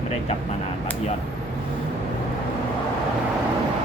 ไม่ได้จับมานานบาติยอน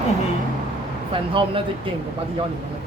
อื้อหือแฟนทอมน่าจะเก่งกว่าปาติยอนอีกนะ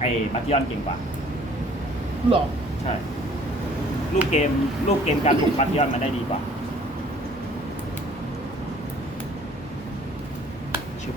ไอ้บาติยอนเก่งกว่า หรอ ใช่ลูกเกมลูกเกมการบุกบาติยอนมันได้ดีกว่าชุบ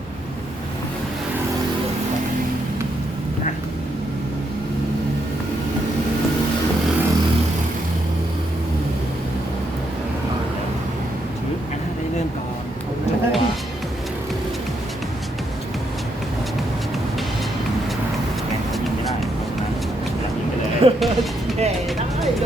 แย่ได้โด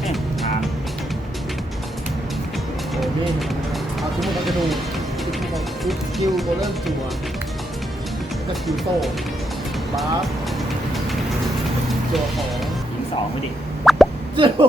เอ๊ะทางโอ้นี่เอาทุกคนจะดูชุดของชุดสกิลโกลเด้นจัวแล้วก็สกิลโต้บาสจัวของยิงสองไปดิจัว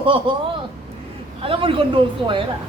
อันนั้นมันคนดวงสวยน่ะ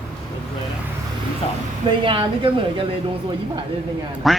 ยิงสองในงานนี่ก็เหมือนกันเลยดวงสวยยิ่งผ่านเลยในงานอะแหม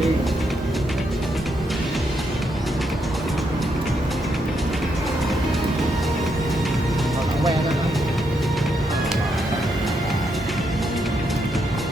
จริง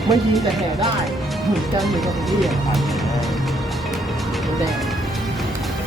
ไม่ยิงแต่แห่ได้เหมือนกันเหมือนกับของพี่อะผ่านแดง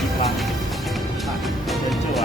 ยิงพลังผ่านเดินจั่ว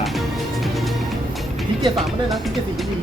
ทีเกียร์สามไม่ได้นะทีเกียร์สี่ก็ดี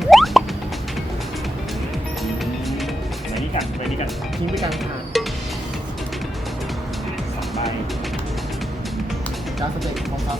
ยิงไปนี่กันไปนี่กันทิ้งไปกลางทางสองใบจ้าสเต็ปของเขา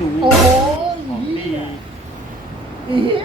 ดูโอ้โหของเหี้ดีเหี้ย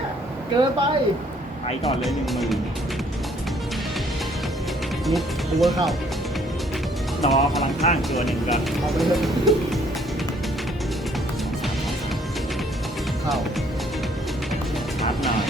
เกินไปไปก่อนเลยหนึ่งหมื่น นิดโอเวเข้ารอพลังข้างตัวหนึ่งกันเอาไปเลยเข้าชาร์จหน่อย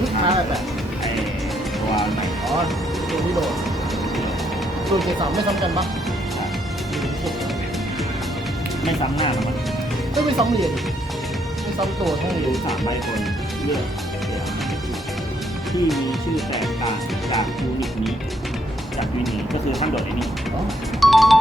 ลูกค้าแบบไอ้ตัวไหนอ๋อตัวที่โดดตัวเกียร์สามไม่ซ้ำกันปะไม่ซ้ำหน้าหรอมั้งไม่ไปซ้ำเหรียญไม่ซ้ำตัวทั้งเหรีดูยญสามใบบนเลือกเดียว ที่มีชื่อแตกต่างจากยูนิตนี้จากยูนิตนี้ก็คือท่านโดดไอ้นี่อ๋อ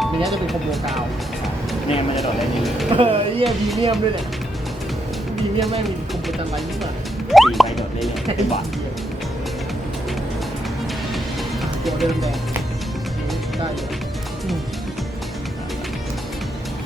ไม่งั้นจะเป็นคอมโบกาวไม่งั้นมันจะโดดได้นี่เออเยี่ยพรีเมียมด้วยเนี่ยพรีเมียมแม่งมีคอมโบจันไรนิดหน่อยสี่ใบโดดได้เลยไอ้บอดตัวเดิมแดงได้อยู่อืม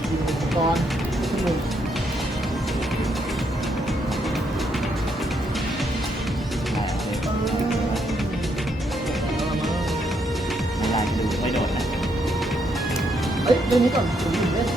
ยิงอุปกรณ์ขึ้นมือใน เฮ้ยเรื่องนี้ก่อนผมอยู่เล่น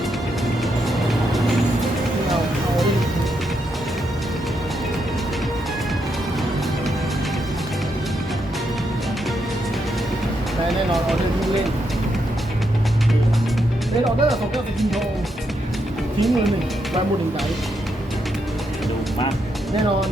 เอาเอาดิแต่แน่นอนออเดอร์ที่เล่นเล่นออเดอร์สองเก้าสิบกินโททิ้งมือหนึ่งแวร์มูหนึ่งไดร์ดูมากแน่นอน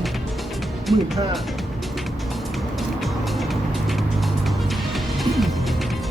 หมื่นห้า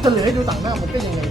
จะเหลือให้ดูต่างหน้ามันก็ยังไง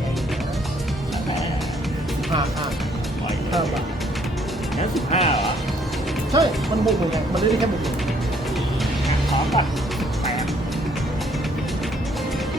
ห้าห้าปล่อยห้าบาทงั้นสิบห้าเหรอใช่ มันบวกเหมือนกันมันได้แค่บวกหนึ่งอะขอก่อนแปด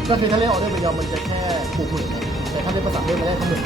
ก็คือถ้าเล่นออเดอร์ไปยอมมันจะแค่บวกหมื่นแต่ถ้าเล่นภาษาเล่นมันได้ทั้งหมื่น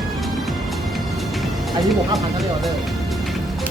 อันนี้บวกห้าพันถ้าเล่นออเดอร์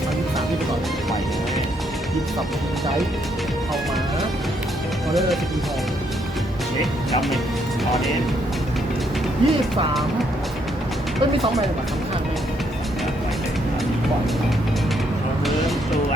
อันนี้สามที่ไปก่อนปล่อยเลยหยิบสับใจเอามาออเดอร์สกิลทองเช็คดำหนึ่งออเดนยี่สิบสาม ไม่มีสองใบเลยบัตรสำคัญเลยปล่อยเลยอันนี้ปล่อยเราเพิ่มตัว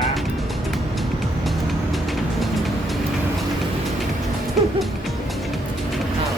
ข้าว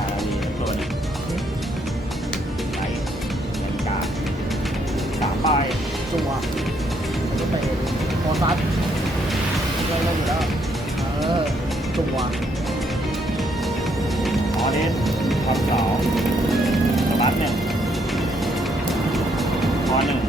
อาลีตัวหนึงไปเงินการสามใบจัวแล้วก็ไปคอซัดเราเราอยู่แล้ว เออจัวออเดน คอมสองสบัสหนึ่งคอหนึ่ง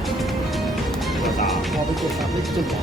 ตัวสองพอไปเก็บซับได้จัว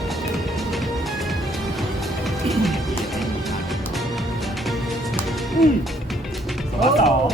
ที่ไม่มีทางอืมสบัสสอง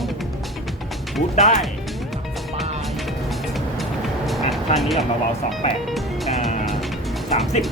บูทได้สบายอะข้างนี้กับเบาๆสองแปดอ่าสามสิบ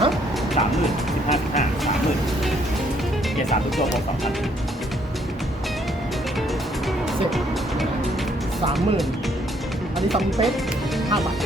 ฮะ สามหมื่นสิบห้าสิบห้าสามหมื่นเกียร์สามทุกตัวบวกสองพันเสร็จสามหมื่นอันนี้สองเป๊กห้าบาทต่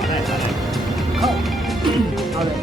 อได้ต่อได้เข้าเอาเลย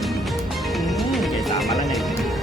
อืมเกรดสามมาแล้วไง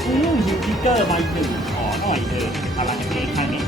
อืมฮิวทิกเกอร์มาอีกหนึ่งขอหน่อยเถอะพลังเองครั้งนี้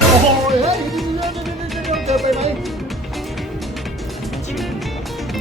โอ้โหเฮ้ยเดี๋ยวเดี๋ยวเดี๋ยวเดี๋ยวเดี๋ยวเจอไปไหมต้องชิม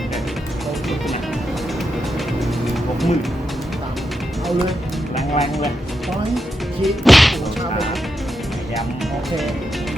แต่ลงทุนนะหกหมื่นตามเอาเลยแรงๆเลยตอ นคิดโอ้โหชาไปนะยำโอเค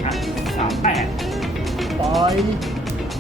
อะสามแปดปล่อย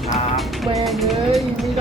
สามแม่งเลยไม่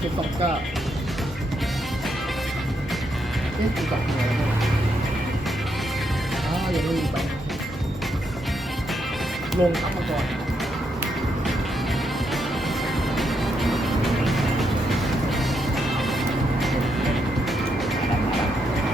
เจ็ดสองเก้าเอ๊ะกูจับหัวแล้วเนี่ยอ้าวอย่าลืมไป ลงทับมาก่อน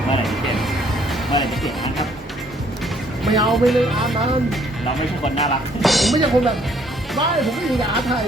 เมื่อไหร่จะเปลี่ยนเมื่อไหร่จะเปลี่ยนนะครับ ไม่เอาไปเลยอาร์ตนั้นเราไม่ใช่คนน่ารัก ผมไม่ใช่คนแบบได้ผมไม่อยู่กับอาร์ตไทย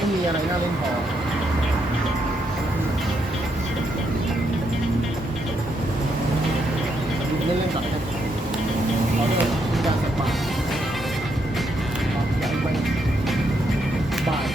ยังไม่มีอะไรน่าเล่นพอเล่นเล่นกับแค่เขาเรียกมีการสับปะปะใหญ่ไปบ่าย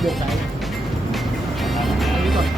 เดือดใจอันนี้ก่อน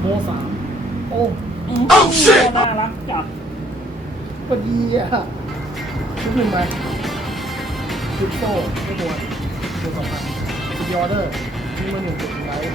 โมสามโอ้โอ้ชิตน่ารักจับพอดีอะชุดหนึ่งไหมชุดโซ่ไม่ตัว ตัวสองพันชุดยอเดอร์ที่มาหนึ่งจุดไลท์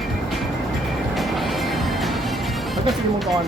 แล้วก็ซีมังกร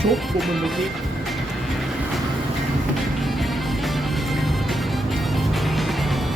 ชุบบุกมือบุกิ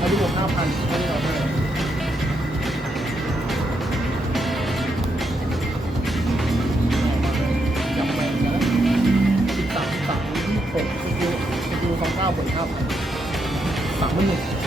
อันนี้บวกห้าพันอันนี้เราเท่าไหร่จำแม่นนะสิบสามสามยี่สิบหกสกิลสกิลสองเก้าบวกห้าพันสามพันหนึ่ง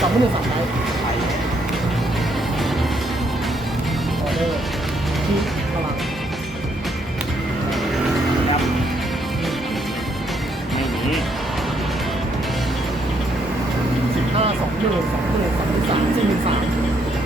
สามพันหนึ่งสามไลท์ไปออเดอร์ที่พลังครับไม่หนีสิบห้าสองหนึ่งสองหนึ่งสามสามสี่หนึ่งสาม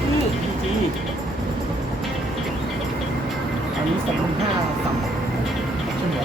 อือจีจีอันนี้สองหนึ่งห้าสามใช่ไหม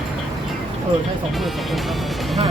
เออใช่สองหนึ่งสองหนึ่งสามสองห้า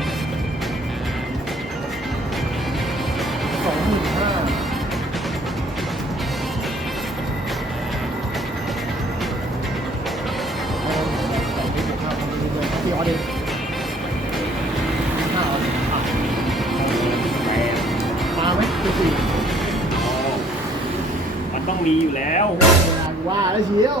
ต้องมีอยู่แล้วเวลาว่าแล้วเชียว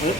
ปึ๊บ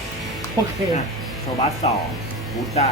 โอเคอะโซบัสสองบูทได้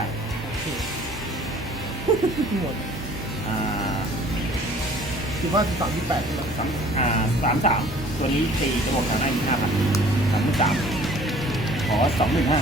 หมดอ่าสิบห้าสิบสามสิบแปดใช่ไหมสามอ่าสามสามตัวนี้ตีจะบอกแถวหน้าอีกห้าพันสามหมื่นสามขอสองหมื่นห้า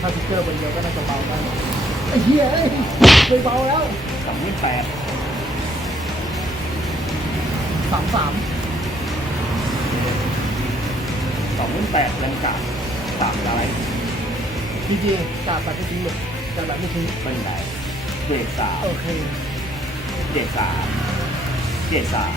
ถ้าสติ๊กเกอร์ใบเดียวก็น่าจะเบาได้ไอ้เหี้ยเอ้ยเคยเบาแล้วสองหมื่นแปด สามสามสองหมื่นแปดแรงกาดสามอะไรพีจีกาดแบบไม่ทิ้งเลยกาดแบบไม่ทิ้งเป็นไรเกรดสามโอเคเกรดสามเกรดสาม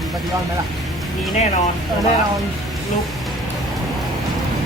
มีมาติออนไหมล่ะ มีแน่นอนเออแน่นอนลูก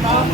ตาย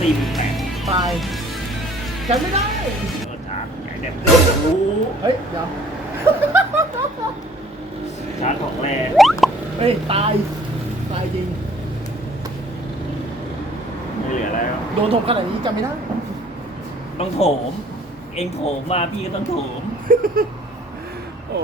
สี่หมื่นแปดตายกันไม่ได้เออถามใหญ่เด็ดรู้ เฮ้ยเดี๋ยว เฮ้ย ตาย ตายจริง ไม่เหลืออะไรแล้ว โดนถมขนาดนี้จำไม่ได้ต้องถม เองถมมาพี่ก็ต้องถม โอ้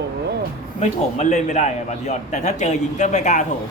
ไม่ถมมันเล่นไม่ได้ไงบาลิออนแต่ถ้าเจอยิงก็ไม่กล้าถม